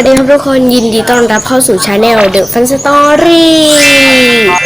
วัสดีครับทุกคนยินดีต้อนรับเข้าสู่ชาแนล The Fun Story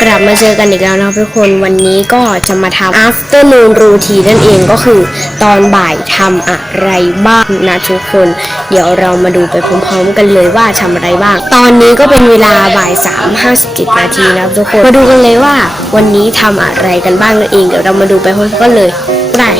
กลับมาเจอกันอีกแล้วนะครับทุกคนวันนี้ก็จะมาทำ afternoon routine นั่นเองก็คือตอนบ่ายทำอะไรบ้างนะทุกคน เดี๋ยวเรามาดูไปพร้อมๆกันเลยว่าทำอะไรบ้าง ตอนนี้ก็เป็นเวลาบ่าย3 57นาทีนะครับทุกคน มาดูกันเลยว่าวันนี้ทำอะไรกันบ้างนั่นเอง เดี๋ยวเรามาดูไปพร้อมกันเลยได้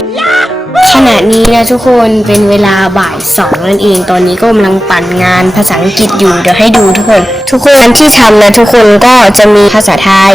ขณะนี้นะทุกคนเป็นเวลาบ่ายสองนั่นเอง ตอนนี้ก็กำลังปั่นงานภาษาอังกฤษอยู่เดี๋ยวให้ดูทุกคน ทุกคนที่ทำนะทุกคนก็จะมีภาษาไทย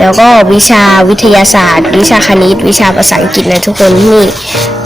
แล้วก็วิชาวิทยาศาสตร์ วิชาคณิต วิชาภาษาอังกฤษนะทุกคนนี่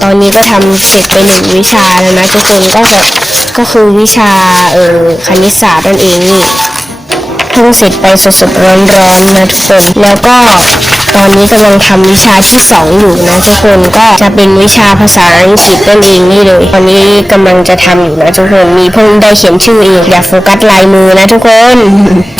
ตอนนี้ก็ทำเสร็จไปหนึ่งวิชาแล้วนะทุกคนก็แบบก็คือวิชาเอ่อคณิตศาสตร์นั่นเองนี่เพิ่งเสร็จไปสดๆร้อนๆนะทุกคนแล้วก็ ตอนนี้กำลังทำวิชาที่สองอยู่นะทุกคนก็จะเป็นวิชาภาษาอังกฤษนั่นเองนี่เลยตอนนี้กำลังจะทำอยู่นะทุกคนมีเพิ่งได้เขียนชื่อเองอย่าโฟกัสลายมือนะทุกคน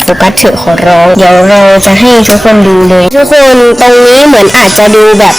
โฟกัสเถอะขอร้องเดี๋ยวเราจะให้ทุกคนดูเลย ทุกคนตรงนี้เหมือนอาจจะดูแบบ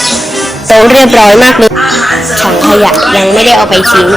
โต๊ะเรียบร้อยมากเลยถังขยะยังไม่ได้เอาไปทิ้ง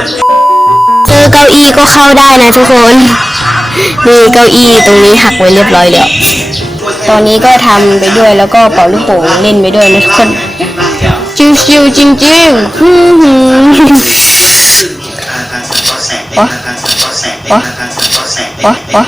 เจอเก้าอี้ก็เข้าได้นะทุกคนมีเก้าอี้ตรงนี้หักไว้เรียบร้อยแล้ว ตอนนี้ก็ทำไปด้วยแล้วก็เป่าลูกโป่งเล่นไปด้วยนะทุกคนชิวๆจริงๆฮึ่มๆวะวะวะวะ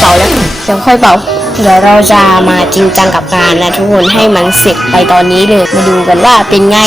เป่าแล้วเดี๋ยวค่อยเป่าเดี๋ยวเราจะมาจริงจังกับงานนะทุกคนให้มันเสร็จไปตอนนี้เลยมาดูกันว่าเป็นไง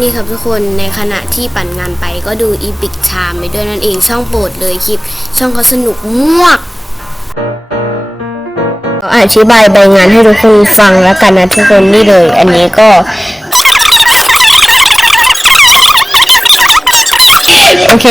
นี่ครับทุกคนในขณะที่ปั่นงานไปก็ดูอีพิกชามไปด้วยนั่นเองช่องโปรดเลยคลิป ช่องเขาสนุกมาก อธิบายใบงานให้ทุกคนฟังแล้วกันนะทุกคนนี่เลย อันนี้ก็โอเค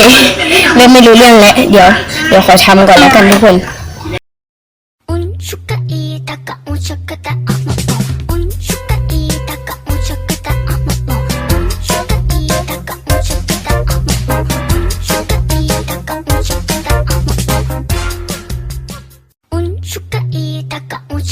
เริ่มไม่รู้เรื่องแล้วเดี๋ยว เดี๋ยวขอทำก่อนแล้วกันทุกคน ต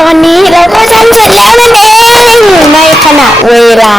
อนนี้เราก็ทำเสร็จแล้วนั่นเอง ในขณะเวลา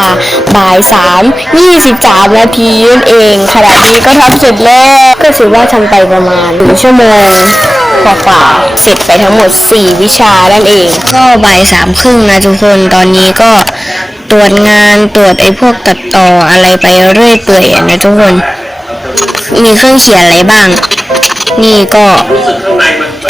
บ่ายสามยี่สิบสามนาทีนั่นเองขณะนี้ก็ทำเสร็จแล้ว ก็ถือว่าทำไปประมาณหนึ่งชั่วโมง กว่าๆเสร็จไปทั้งหมด 4 วิชานั่นเอง ก็บ่ายสามครึ่งนะทุกคนตอนนี้ก็ตรวจงานตรวจไอ้พวกตัดต่ออะไรไปเรื่อยเปื่อยนะทุกคน มีเครื่องเขียนอะไรบ้าง นี่ก็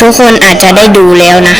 ทุกคนอาจจะได้ดูแล้วนะ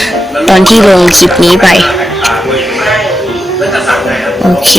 ตอนที่ลงคลิปนี้ไป โอเค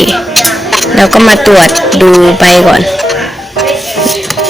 แล้วก็มาตรวจดูไปก่อน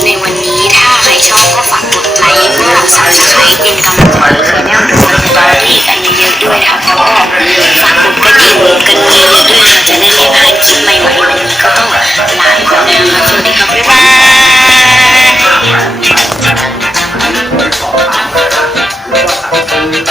ในวันนี้ถ้าใครชอบก็ฝากกดไลค์กดซับสไคร ต์เป็นกำลังใจให้ชาแนลดูสตอรี่กันเยอะๆด้วยนะครับแล้วก็ฝากกดกระดิ่งกันเยอะๆด้วยค่ะจะได้ไม่พลาดคลิปใหม่ๆวันนี้ก็ต้องลาไปก่อนนะครับสวัสดีครับบ๊ายบาย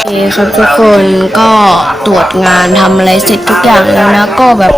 โอเคครับทุกคนก็ตรวจงานทำอะไรเสร็จทุกอย่างแล้วนะก็แบบ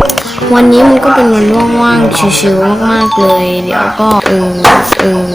วันนี้มันก็เป็นวันว่างๆชิวๆมากๆเลย เดี๋ยวก็เออเออ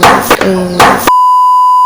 เออ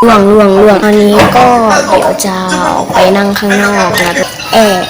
ล่วงล่วงล่วงอันนี้ก็เดี๋ยวจะออกไปนั่งข้างนอกนะแอบ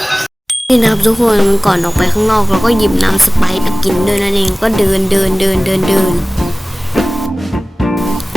นี่นะครับทุกคนก่อนออกไปข้างนอกเราก็หยิบน้ำสไปซ์มากินด้วยนั่นเองก็เดินเดินเดินเดินเดิน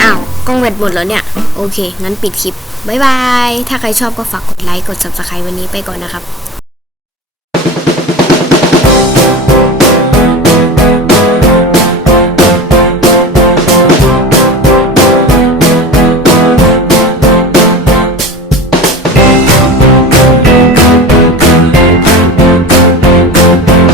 อ้าวกล้องแบตหมดแล้วเนี่ย โอเค งั้นปิดคลิป บ๊ายบาย ถ้าใครชอบก็ฝากกดไลค์กด subscribe วันนี้ไปก่อนนะครับ